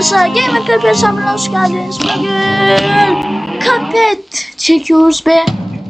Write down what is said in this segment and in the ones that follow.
arkadaşlar Gamer Club hesabına hoş geldiniz. Bugün Cuphead çekiyoruz ve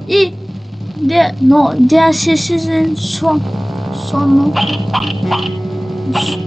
i de no DLC'sizin son sonu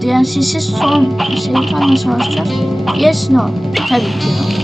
DLC'siz son şeytanla savaşacağız. Yes no. Tabii ki no.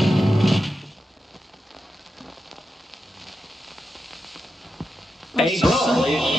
Brawl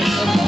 life.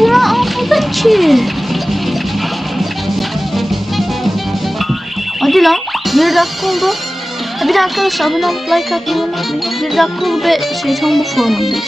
Ben bunu ki. Hadi lan. Bir dakika oldu. Ha bir de arkadaşlar abone olup like atmayı unutmayın. Bir dakika oldu ve şeytan bu formundayız.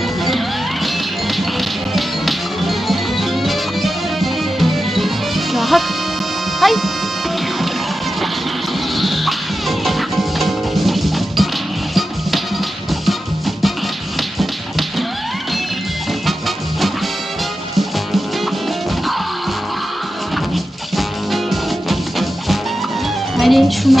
Hadi şuna.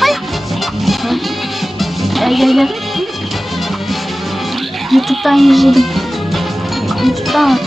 Hay. Ha. Gel gel gel. YouTube'dan izledim. YouTube'dan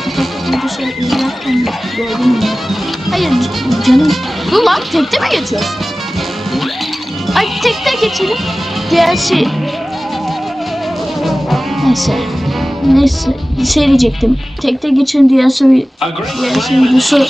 bir şey izlerken gördüm mü? Hayır canım. Lan tekte mi geçiyoruz? Ay tekte geçelim. Diğer şey. Neyse. Neyse. Şey diyecektim. Tekte geçin diğer şey, diğer şey videosu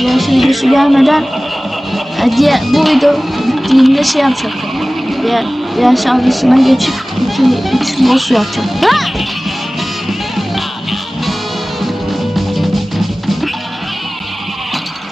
diğer şey videosu gelmeden e, diğer bu video bittiğinde şey yapacaktım. Diğer diğer şarkısına geçip iki üç boss!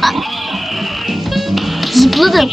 Ah! Zıpladım.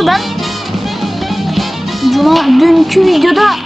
Arkadaşlar ben Cuma dünkü videoda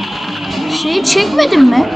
şeyi çekmedim mi?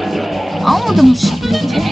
Almadım şikleti?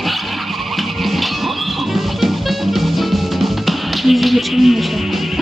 Hızlı geçelim de şey.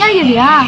Hayır ya.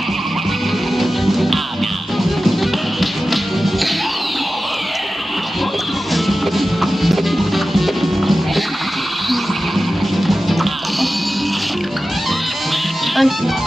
Ay.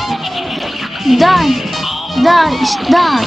Die. Die. işte Die.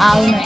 Ağlama.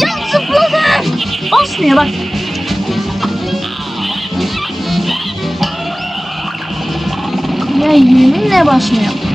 Ya zıpladı. Basmıyor bak. Ya yeminle basmıyor.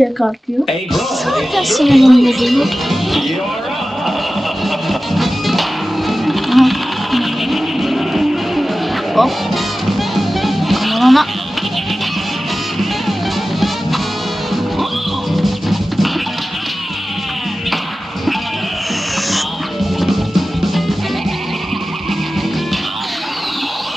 Havaya kalkıyor? A brawl Zaten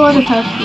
Bunlar bizi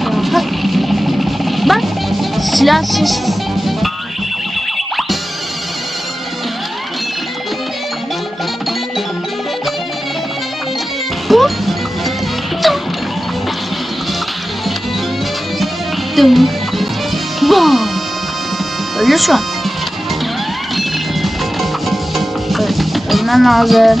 Ölmen lazım.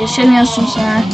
Yaşamıyorsun sen.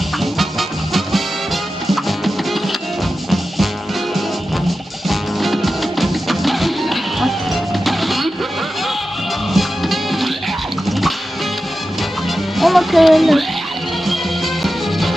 Köylü.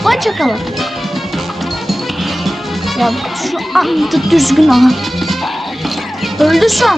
Vay çakala. Ya şu anda düzgün aha. Öldü şu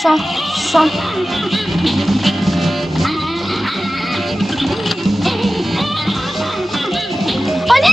son. Hadi.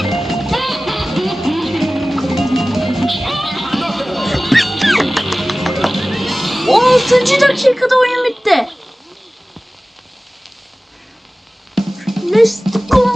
On altıncı dakikada oyun bitti. Let's go.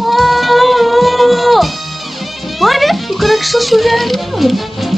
Vay be bu kadar kısa süreceğini bilmiyordum.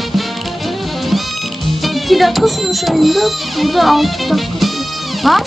2 dakika sürmüş oyunda. Burada 6 dakika sürüyor. Lan.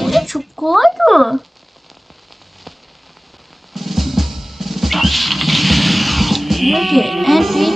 Bu, ne çok kolaydı. Diyor ki en iyi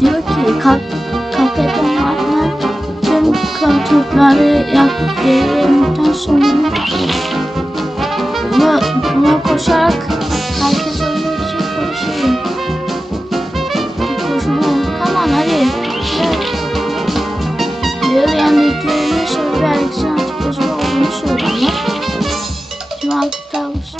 diyor ki kalk kapetonlarla tüm koltukları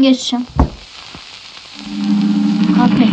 Kursun geçeceğim. Kapet.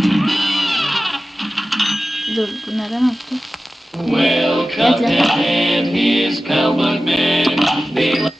Dur bu neden attı? Bekle.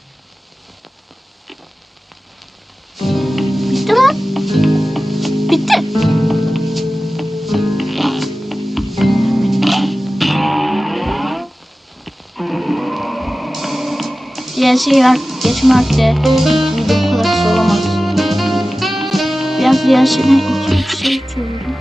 Bitti lan. Bitti. Diğer şeyler geçme vakti. Diğer şeyden iki üç şey çözüyorum.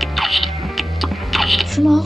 Şunu al.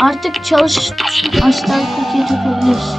Artık çalış Astar Cookie'yi takabiliriz.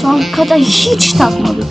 Şu an kadar hiç takmadık.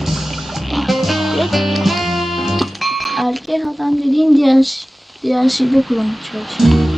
Erkek adam dediğin diğer diğer şeyde kullanmaya çalışıyorum.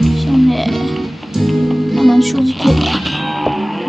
Şimdi hemen şuradaki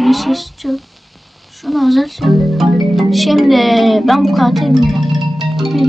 mesaj çok şunu söyleyeyim. Şimdi ben bu kartı bilmiyorum.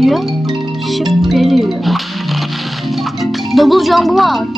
Ne diyor? Shift veriyor. Double jump var.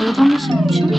Buradan nasıl yapacağım?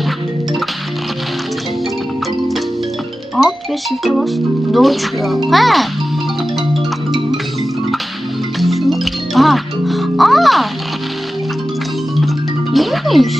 Alt ve shift'e bas. Çıkıyor. He. Aha. Aa. İyiymiş.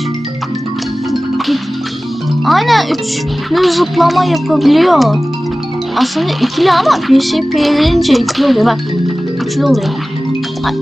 Aynen üçlü zıplama yapabiliyor. Aslında ikili ama bir şey peynirince ikili oluyor. Bak. Üçlü oluyor. Ay.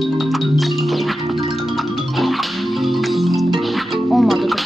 Olmadı dur.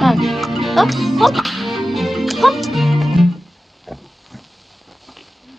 Bak. Hop hop. Hop.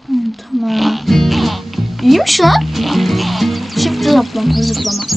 Hmm, tamam. İyiymiş lan. Çift zıplama, zıplama.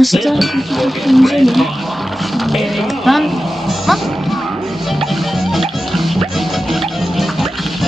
Asla kutularımıza gelin. Ben... Bak.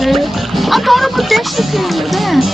Evet. Aa doğru bu dash yapıyor değil mi?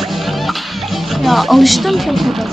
Ya alıştım çok kadar.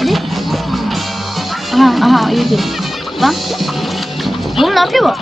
Hadi. Aha aha iyi değil. Lan. Oğlum ne yapıyor bu?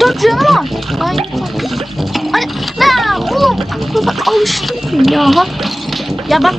Dört canı var. Ay. Ay. Ne? Oğlum. Baba alıştım ya. Bak. Ya bak.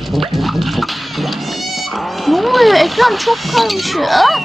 Ne oluyor? Ekran çok karmaşık. Aa.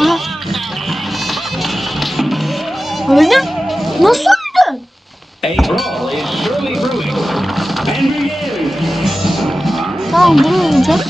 Aha. Öldüm. Nasıl öldün? Tamam bunu olacak.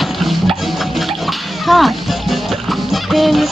Tamam. Benim.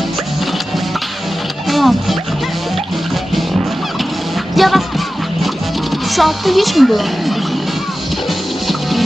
Tamam. Ya bak. Şu altta hiç mi görmüyoruz?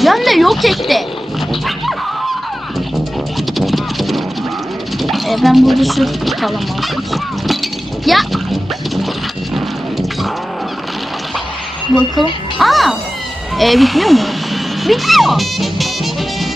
De yok etti. E ben burada sürüp kalamam. Ya. Bakalım. Aa. E bitmiyor mu? Bitmiyor.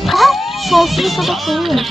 Aha sonsuza kadar koyuyoruz.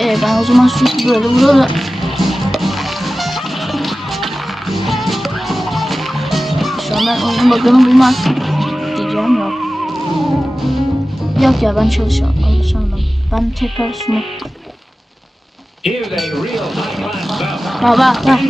Ee ben o zaman sürekli böyle vurarım. Ben oyunun bug'ını bulmak diyeceğim yok. Yok ya ben çalışamam. Alışamam. Ben tekrar sunu. Here's a real high class bout. Baba bak.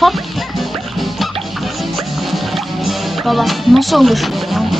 Hop. Baba nasıl oluşuyor ya?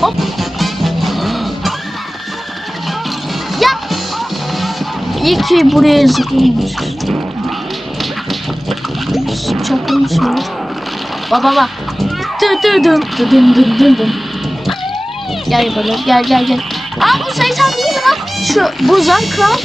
Hop. Ya. İyi ki buraya zıplamış. Çakın şey. Baba bak. Dı dı dı dı dı dı dı dı. Gel böyle gel gel gel. Aa bu şeytan değil mi? Şu buzan kral.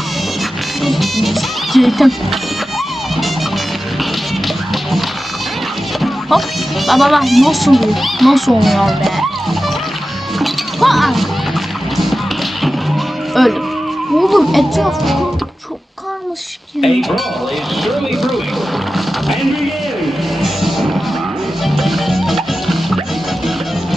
Cidden. Hop. Baba bak nasıl oluyor? Nasıl oluyor be? Ha. Öldüm. Oğlum etraf çok, karmaşık ya.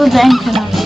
Burada en kenarda.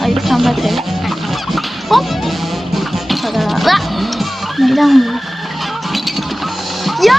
Hayır sen bak hele. Hop. Kadar. La. Neyden vuruyor? Ya.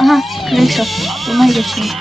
Aha, crash. Buna geçeyim.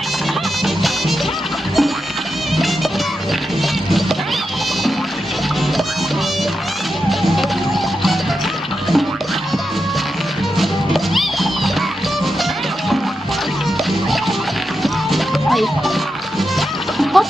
Hop.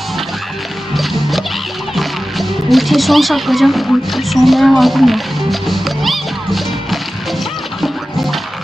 Ultiyi son saklayacağım. Ulti son veren var değil mi?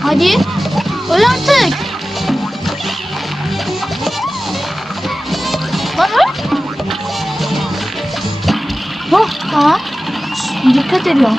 Hadi. Öl artık. Lan öl. Oh, tamam. Dikkat ediyorum.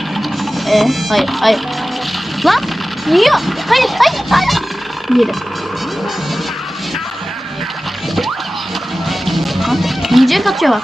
Ee, hayır, hayır. Lan, yiyor. Hayır, hayır, hayır. Yedim. Yiyecek atıyor bak.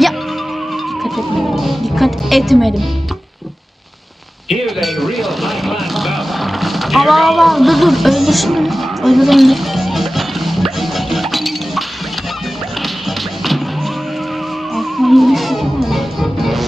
Ya. Dikkat etmedim. Dikkat etmedim. Here's a real high class bout. Ava ava dur dur öldürsün beni. Öldür öldür.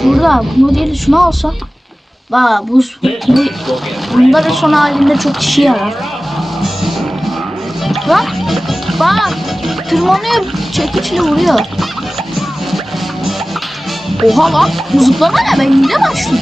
Şurada bunu değil de şunu alsa. Bak bu, bu ve son halinde çok kişi yarar. Bak bak tırmanıyor çekiçle vuruyor. Oha lan bu zıplama ne ben gidemem başladım.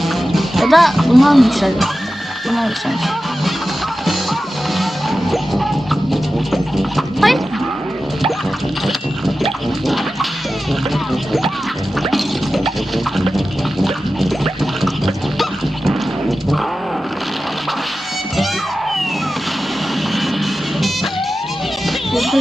Ya da bunlar mı güzel? Bunlar güzel.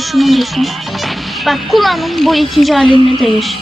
Şunu düşün. Bak kullanın bu ikinci halini değiş.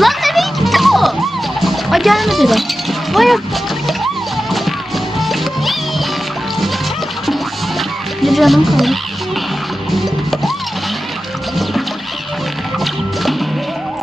Lan nereye gitti bu? Aa gelmedi de. Hayır. Bir canım kaldı.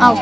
Al.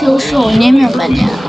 Çalışıyor oynayamıyorum ben ya.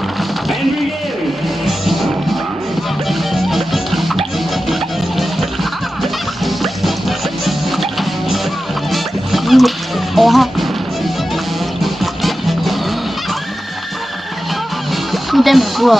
Bu.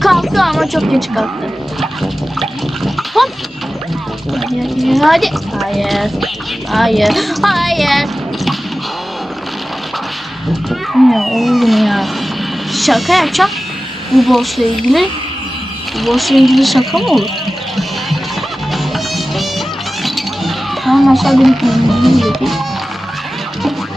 kalktı ama çok geç kalktı. Hop. Hadi hadi. Hayır. Hayır. Hayır. Ya oğlum ya. Şaka yapacağım. Bu boss'la ilgili. Bu boss'la ilgili şaka mı olur? Tamam benim önümde değil.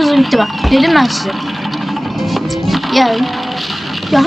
Hızlı bitti bak. Dedim ben size. Ya. Ya.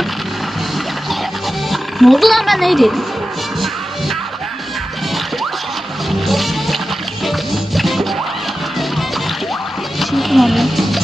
Ne oldu lan ben ne dedim?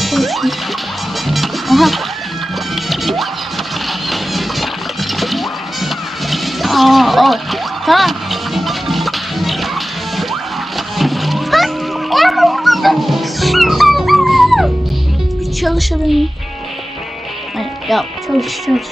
Koy şunu. Aha. Aa, o. Tamam. Çalışabilirim. Hayır, ya çalış çalış.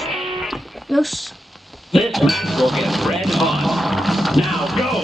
Go.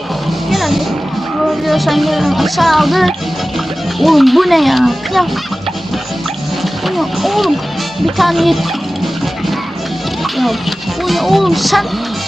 Gel hadi. Oluyor sen gel. Saldır. Oğlum bu ne ya? Pilav. Bu ne oğlum? Bir tane yet. Ya bu ne oğlum sen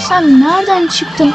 sen nereden çıktın?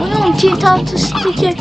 Bu ne oğlum Titan Stick'i?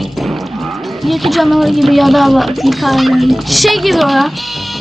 Yeti canavarı gibi ya da hikayeleri. Şey gibi o ya.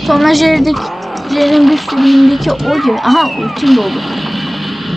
And Jerry'dekilerin bir filmindeki o gibi. Aha ultim doldu.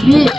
Bir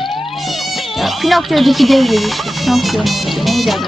ya Pinokyo'daki dev gibi işte. Pinokyo? Neydi adı?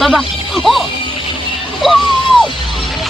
Baba. O! Oo!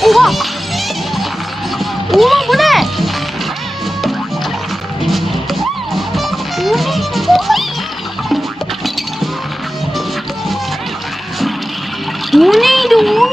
Oha! Oğlum bu ne? Bu ne? Bu neydi oğlum?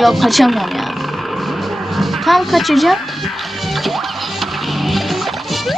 Yok kaçamam ya. Tam kaçacağım.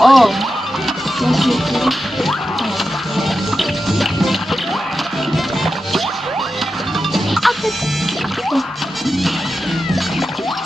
Oh.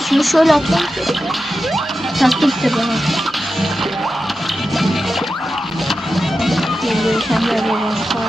Şunu şöyle atlayayım. Taktik de bana. Geliyor sen de sağ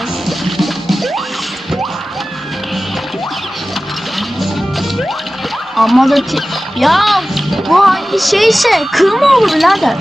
Ama da ya bu hangi şeyse kırma olur birader.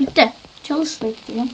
Bitti. Çalış bekliyorum.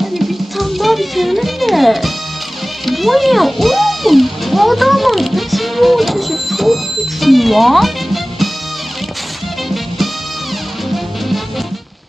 Hadi bir tane daha bitirelim de. Bu ne oğlum? Bu adamın bütün ortası çok güçlü lan.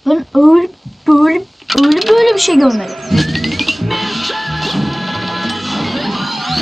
Ben öyle böyle öyle böyle bir şey görmedim.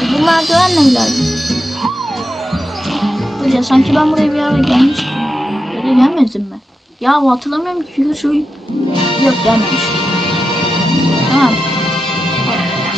E, Bu merdivenle ilerliyor. Hoca sanki ben buraya bir ara gelmiştim. Ya da gelmedim mi? Ya hatırlamıyorum ki çünkü şu... Yok gelmemiş. Tamam.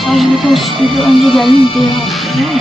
Sadece birkaç video önce geldim diye hatırlıyorum.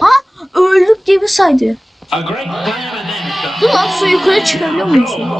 Aa! Öldük gibi saydı. A great slam and then some. Dur lan su yukarı çıkabiliyor musun?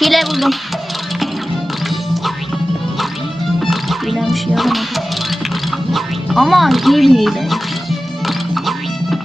Hile buldum. Hilemiş yaramadı. Ama iyi bir hile.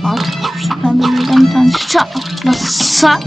Artık şu pembelerden bir tanesi çatlasa.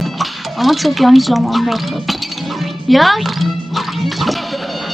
Ama çok yanlış zamanda atladı. Ya.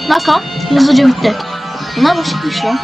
Nakam hızlıca bitti. Buna basitmiş lan.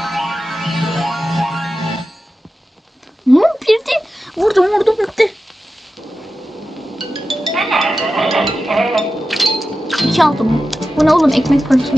Ekmek parası.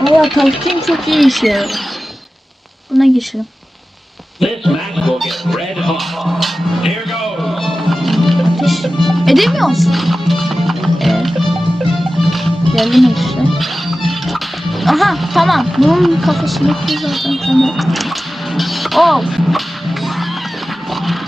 Aa taktiğim çok iyi işe yarıyor. Buna geçelim. Edemiyoruz. Evet. Geldim işte. Aha tamam. Bunun kafasındaki zaten tamam. Oh.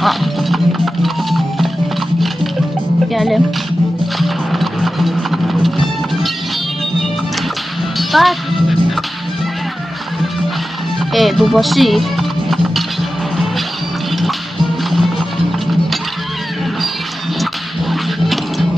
Aa. Geldim. Bak. E bu basit.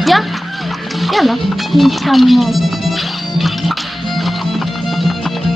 Ya. Gel lan. Al.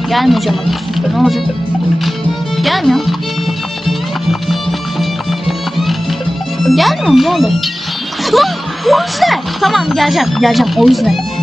Gelmeyeceğim artık. Ne olacak? Gelmiyor. Gelmiyor geldi. Lan o yüzden. Tamam geleceğim geleceğim o yüzden.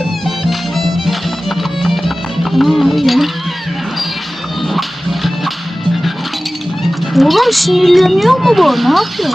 Oğlum sinirleniyor mu bu? Ne yapıyor?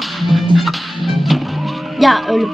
Ya ölüm.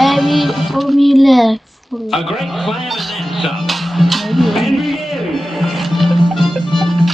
Every for me left. A great slam diyor? And begin.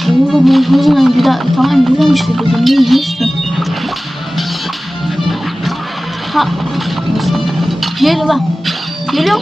Oğlum hızla bir daha tamam biliyorum işte dedim ne istiyorsun? Ha. Gel lan. Geliyorum.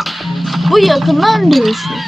Bu yakından dövüşüyor.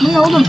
Bu ne oğlum?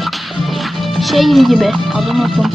Şey gibi adım adım.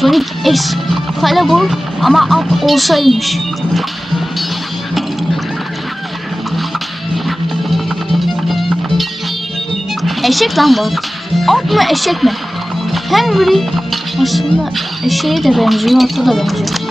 Sonic Excalibur ama at olsaymış. Eşek lan bu. At mı eşek mi? Henry aslında eşeğe de benziyor, ata da benziyor.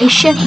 Eşek mi?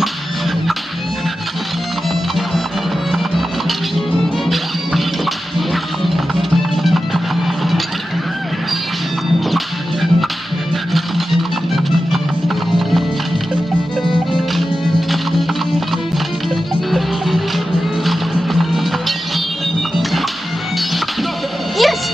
Yes!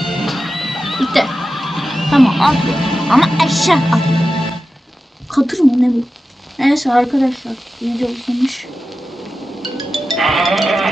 Bitti. Tamam at. Ama eşek at. Neyse arkadaşlar video uzamış.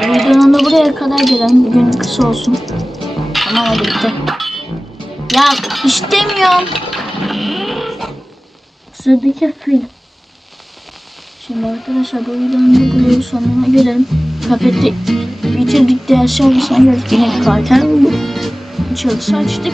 Videonun da buraya kadar gelen bugün kısa olsun. Tamam hadi bitti. Ya istemiyorum. Sıradaki film. Şimdi arkadaşlar bu videonun da buraya sonuna gelelim. Kapeti bitirdik diğer servisine geldik. Yine bir karakter bulduk. Çalışı açtık.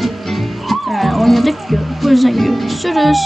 Ee, oynadık. Bu yüzden görüşürüz.